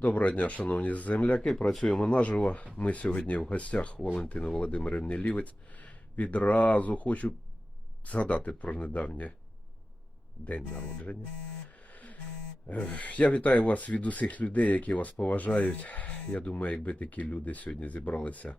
Доброго дня, шановні земляки. Працюємо наживо. Ми сьогодні в гостях Валентини Володимирівни Лівець. Відразу хочу згадати про недавнє день народження. Е, Я вітаю вас від усіх людей, які вас поважають. Я думаю, якби такі люди сьогодні зібралися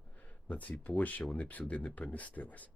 на цій площі, вони б сюди не помістились.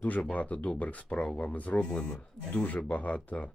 Дуже багато добрих справ вами зроблено, дуже багато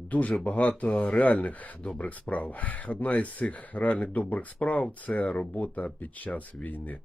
Дуже багато реальних добрих справ. Одна із цих реальних добрих справ це робота під час війни,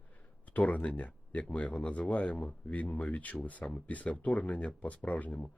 вторгнення, як ми його називаємо. Війну ми відчули саме після вторгнення по-справжньому.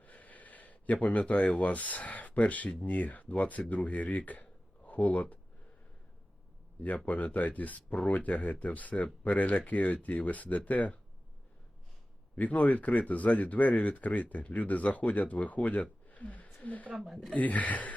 Я пам'ятаю вас в перші дні, 22-й рік, холод. Я пам'ятаю ті протяги, те все, переляки оті, ви сидите. Вікно відкрите, ззаді двері відкриті, люди заходять, виходять. Не про мене.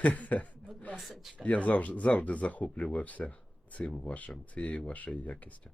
Будь ласочка. я завжди, завжди захоплювався цим вашим, цією вашою якістю.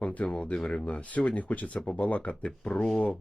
Валентина Володимирівна, сьогодні хочеться побалакати про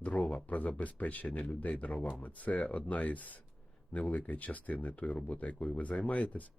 дрова, про забезпечення людей дровами. Це одна із невеликої частини тої роботи, якою ви займаєтесь.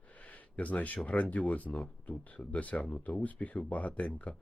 Я знаю, що грандіозно тут досягнуто успіхів багатенько.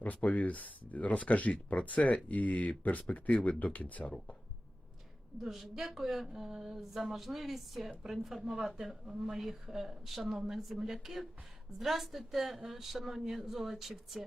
Розповіс... Розкажіть про це і перспективи до кінця року. Дуже дякую е, за можливість проінформувати моїх е, шановних земляків. Здрастуйте, е, шановні золочівці.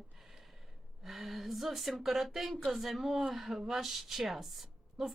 Зовсім коротенько займу ваш час. Ну,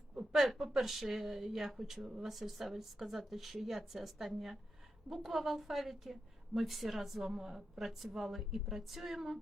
по-перше, я хочу Василь Савич сказати, що я це остання буква в алфавіті. Ми всі разом працювали і працюємо.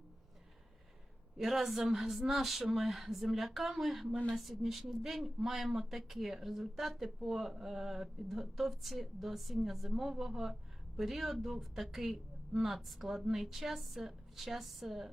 І разом з нашими земляками ми на сьогоднішній день маємо такі результати по е, підготовці до осінньо-зимового періоду в такий надскладний час, в час е,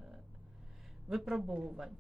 випробовувань.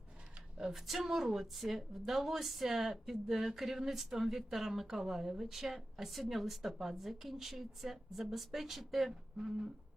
В цьому році вдалося під керівництвом Віктора Миколаєвича, а сьогодні листопад закінчується, забезпечити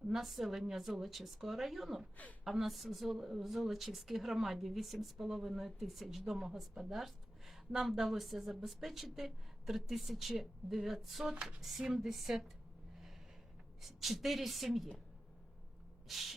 населення Золочівського району, а в нас в Золочівській громаді 8,5 тисяч домогосподарств. Нам вдалося забезпечити 3974 сім'ї.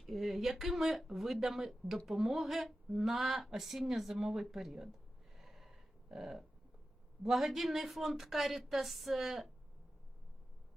Е, Якими видами допомоги на осінньо-зимовий період? Е, Благодійний фонд Карітас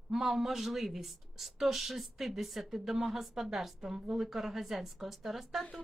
мав можливість 160 домогосподарствам Великорогазянського старостату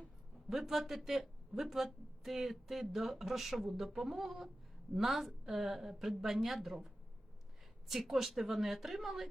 виплатити, виплатити до, грошову допомогу на е, придбання дров. Ці кошти вони отримали.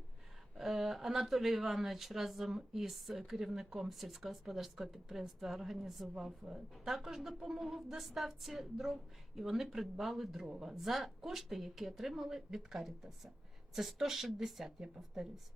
Е, Анатолій Іванович разом із керівником сільськогосподарського підприємства організував е, також допомогу в доставці дров, і вони придбали дрова за кошти, які отримали від Карітаса. Це 160, я повторюсь.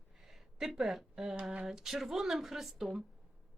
Тепер е, Червоним Хрестом,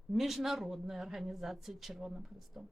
міжнародною організацією Червоним Хрестом,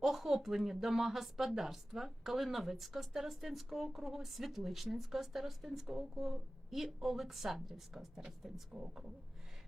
охоплені домогосподарства Калиновицького старостинського округу, Світличненського старостинського округу і Олександрівського старостинського округу.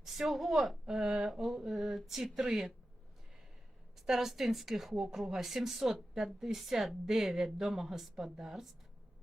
Всього е, е, ці три старостинських округа 759 домогосподарств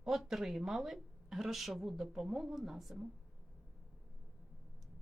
отримали грошову допомогу на зиму.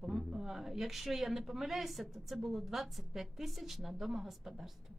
Пом- а, Якщо я не помиляюся, то це було 25 тисяч на домогосподарство.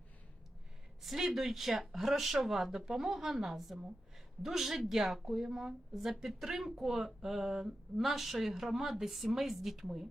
Слідуюча грошова допомога на зиму. Дуже дякуємо за підтримку е, нашої громади сімей з дітьми.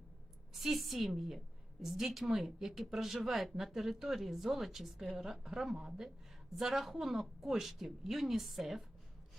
Всі сім'ї з дітьми, які проживають на території Золочівської громади, за рахунок коштів ЮНІСЕФ,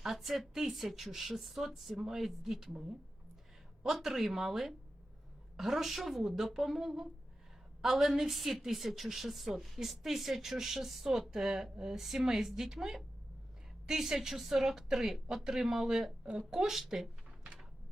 а це 1600 сімей з дітьми, отримали грошову допомогу, але не всі 1600. Із 1600 е, е, сімей з дітьми 1043 отримали е, кошти,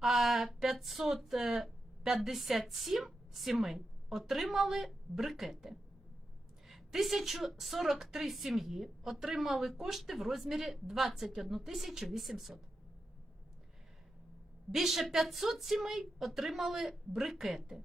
а 557 сімей отримали брикети. 1043 сім'ї отримали кошти в розмірі 21 800. Більше 500 сімей отримали брикети.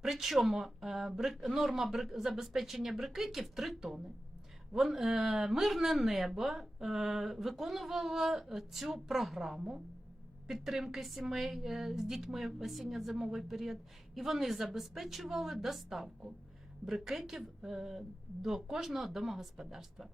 Причому е, норма забезпечення брикетів 3 тони. Е, Мирне небо е, виконувало цю програму підтримки сімей е, з дітьми в осінньо-зимовий період, і вони забезпечували доставку брикетів е, до кожного домогосподарства.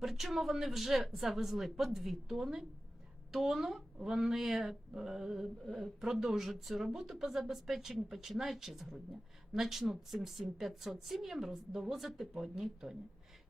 Причому вони вже завезли по дві тони. Тону вони е, е, продовжують цю роботу по забезпеченню, починаючи з грудня. Начнуть цим всім 500 сім'ям довозити по одній тоні.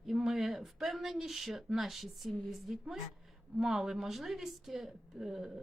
І ми впевнені, що наші сім'ї з дітьми мали можливість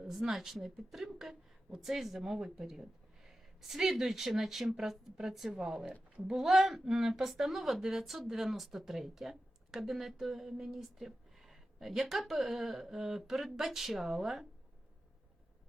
значної підтримки у цей зимовий період. Слідуючи над чим працювали, була постанова 993 Кабінету міністрів, яка пе- е, е, передбачала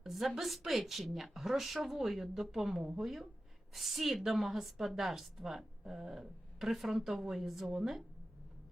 забезпечення грошовою допомогою всі домогосподарства е, прифронтової зони,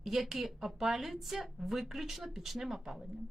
які опалюються виключно пічним опаленням.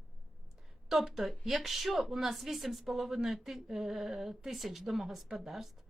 Тобто, якщо у нас 8,5 ти- е, тисяч домогосподарств,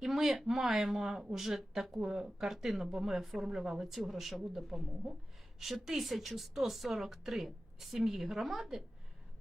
і ми маємо вже таку картину, бо ми оформлювали цю грошову допомогу, що 1143 сім'ї громади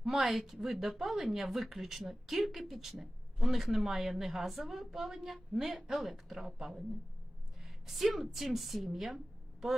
мають вид опалення виключно тільки пічне. У них немає ні газового опалення, ні електроопалення. Всім цим сім'ям по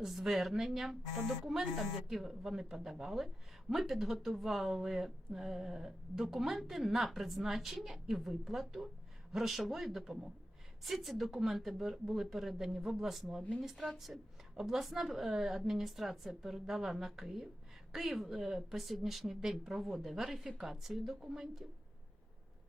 зверненням, по документам, які вони подавали, ми підготували е, документи на призначення і виплату грошової допомоги. Всі ці документи були передані в обласну адміністрацію. Обласна е, адміністрація передала на Київ. Київ е, по сьогоднішній день проводить верифікацію документів,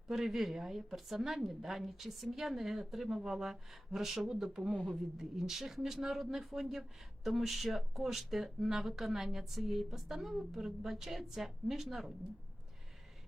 перевіряє персональні дані, чи сім'я не отримувала грошову допомогу від інших міжнародних фондів, тому що кошти на виконання цієї постанови передбачаються міжнародні.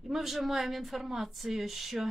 І ми вже маємо інформацію, що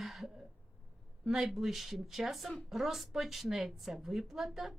найближчим часом розпочнеться виплата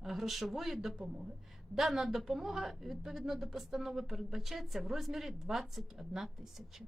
грошової допомоги. Дана допомога, відповідно до постанови, передбачається в розмірі 21 тисяча.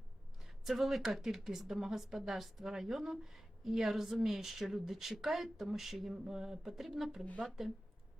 Це велика кількість домогосподарств району, і я розумію, що люди чекають, тому що їм е, потрібно придбати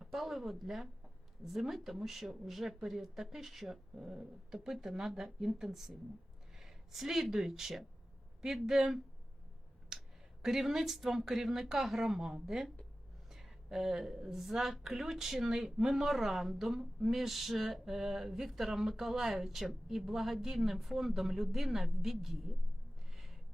паливо для зими, тому що вже період такий, що е, топити треба інтенсивно. Слідуючи, під е, керівництвом керівника громади заключений меморандум між е, Віктором Миколайовичем і благодійним фондом Людина в біді.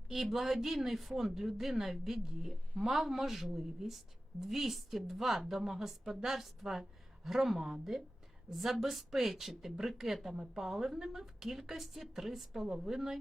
І благодійний фонд Людина в біді мав можливість 202 домогосподарства громади забезпечити брикетами паливними в кількості 3,5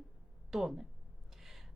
тони.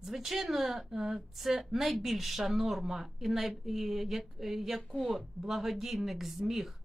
Звичайно, е, це найбільша норма, і яку благодійник зміг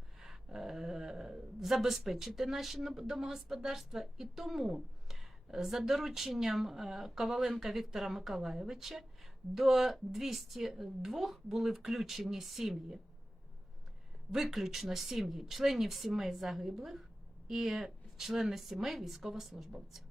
е, забезпечити наші домогосподарства. І тому е, за дорученням Коваленка Віктора Миколайовича до 202 були включені сім'ї, виключно сім'ї членів сімей загиблих і члени сімей військовослужбовців.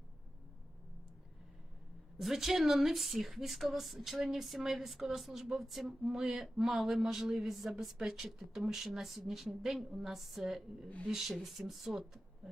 Звичайно, не всіх військовос... членів сімей військовослужбовців ми мали можливість забезпечити, тому що на сьогоднішній день у нас е, більше 800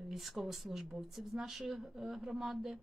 військовослужбовців з нашої е, громади,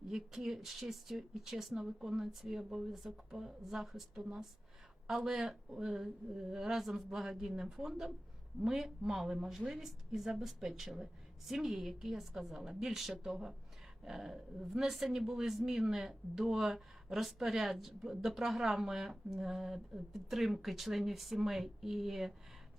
які з честю і чесно виконують свій обов'язок по захисту нас. Але е, разом з благодійним фондом ми мали можливість і забезпечили сім'ї, які я сказала. Більше того, Внесені були зміни до розпорядж... до програми е, підтримки членів сімей і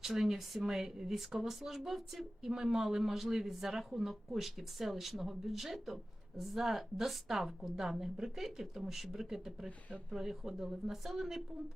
членів сімей військовослужбовців, і ми мали можливість за рахунок коштів селищного бюджету за доставку даних брикетів, тому що брикети при- приходили в населений пункт,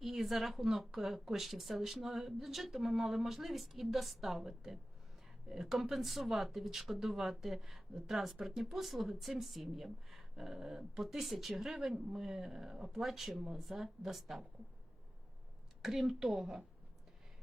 і за рахунок е, коштів селищного бюджету ми мали можливість і доставити, е, компенсувати, відшкодувати транспортні послуги цим сім'ям. Е, По тисячі гривень ми оплачуємо за доставку. Крім того,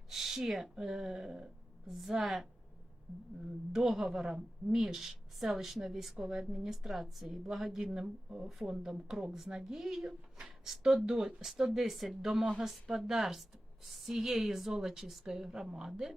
ще е, за договором між селищною військовою адміністрацією і благодійним е, фондом Крок з надією 110 домогосподарств всієї Золочівської громади,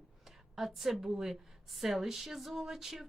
а це були селище Золочів,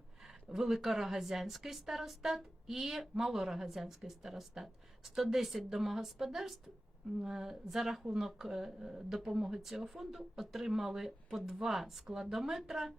Великорогазянський старостат і Малорогазянський старостат. 110 домогосподарств е, за рахунок е, допомоги цього фонду отримали по два складометра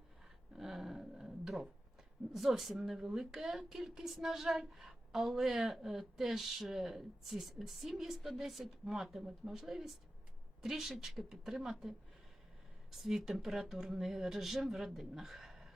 е, дров. Зовсім невелика кількість, на жаль, але теж ці сім'ї 110 матимуть можливість трішечки підтримати свій температурний режим в родинах.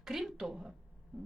Крім того, е,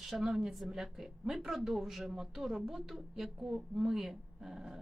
шановні земляки, ми продовжуємо ту роботу, яку ми е,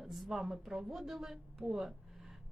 з вами проводили по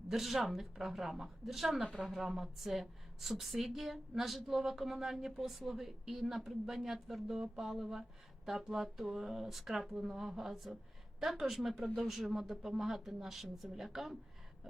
державних програмах. Державна програма це субсидія на житлово-комунальні послуги і на придбання твердого палива та оплату е, скрапленого газу. Також ми продовжуємо допомагати нашим землякам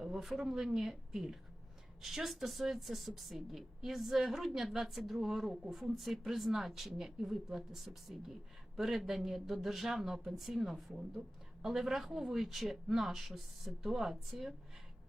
в оформленні пільг. Що стосується субсидій, із грудня 2022 року функції призначення і виплати субсидій передані до Державного пенсійного фонду, але враховуючи нашу ситуацію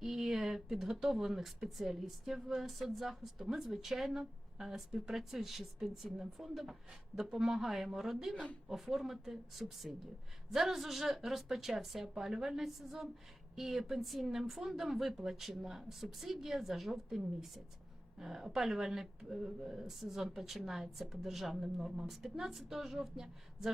і підготовлених спеціалістів е, соцзахисту, ми, звичайно, е, співпрацюючи з пенсійним фондом, допомагаємо родинам оформити субсидію. Зараз уже розпочався опалювальний сезон, і пенсійним фондом виплачена субсидія за жовтень місяць. Е, Опалювальний е, сезон починається по державним нормам з 15 жовтня. За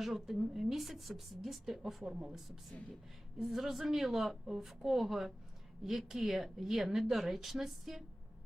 жовтень місяць субсидісти оформили субсидії. І зрозуміло, в кого які є недоречності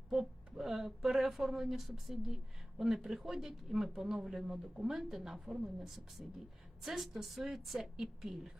по е, переоформленню субсидій, вони приходять і ми поновлюємо документи на оформлення субсидій. Це стосується і пільг.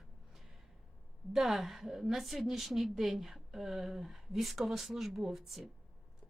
Да, на сьогоднішній день е, військовослужбовці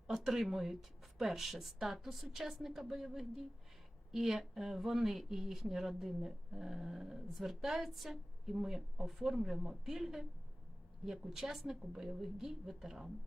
отримують вперше статус учасника бойових дій, і е, вони і їхні родини е, звертаються, і ми оформлюємо пільги як учаснику бойових дій ветерану.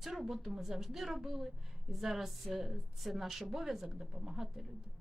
Цю роботу ми завжди робили, і зараз це наш обов'язок допомагати людям.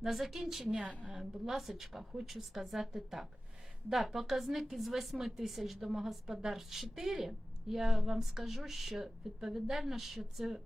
На закінчення, будь ласка, хочу сказати так. Да, показник із 8 тисяч домогосподарств 4. Я вам скажу, що відповідально, що це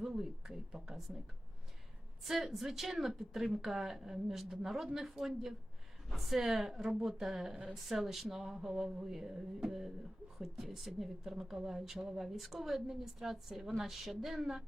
великий показник. Це, звичайно, підтримка е, міжнародних фондів, це робота е, селищного голови, е, хоч сьогодні Віктор Миколаївич, голова військової адміністрації, вона щоденна.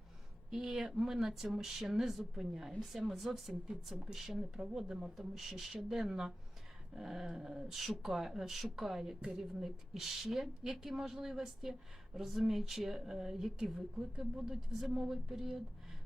І ми на цьому ще не зупиняємося. Ми зовсім підсумку ще не проводимо, тому що щоденно шукає, шукає керівник іще які можливості, розуміючи, е, які виклики будуть в зимовий період.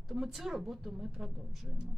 Тому цю роботу ми продовжуємо.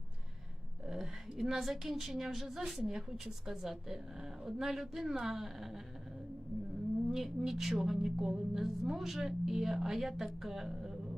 Е, І на закінчення вже зовсім я хочу сказати: е, одна людина е, нічого ніколи не зможе, і, а я так е,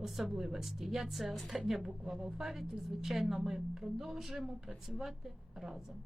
особливості. Я це остання буква в алфавіті. Звичайно, ми продовжуємо працювати разом.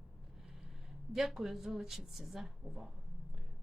Дякую, Золочівці, за увагу.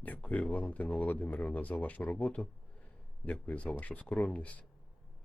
Дякую, Валентина Володимирівна, за вашу роботу. Дякую за вашу скромність.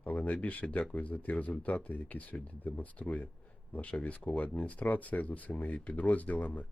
Але найбільше дякую за ті результати, які сьогодні демонструє наша військова адміністрація з усіма її підрозділами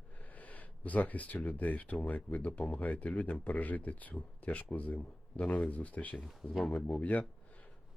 в захисті людей, в тому, як ви допомагаєте людям пережити цю тяжку зиму. До нових зустрічей. З вами був я,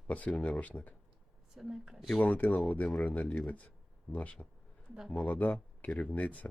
Василь Мірошник, і Валентина Володимирівна Лівець, наша Да. молода керівниця,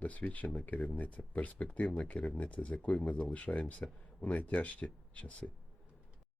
досвідчена керівниця, перспективна керівниця, з якою ми залишаємося у найтяжчі часи.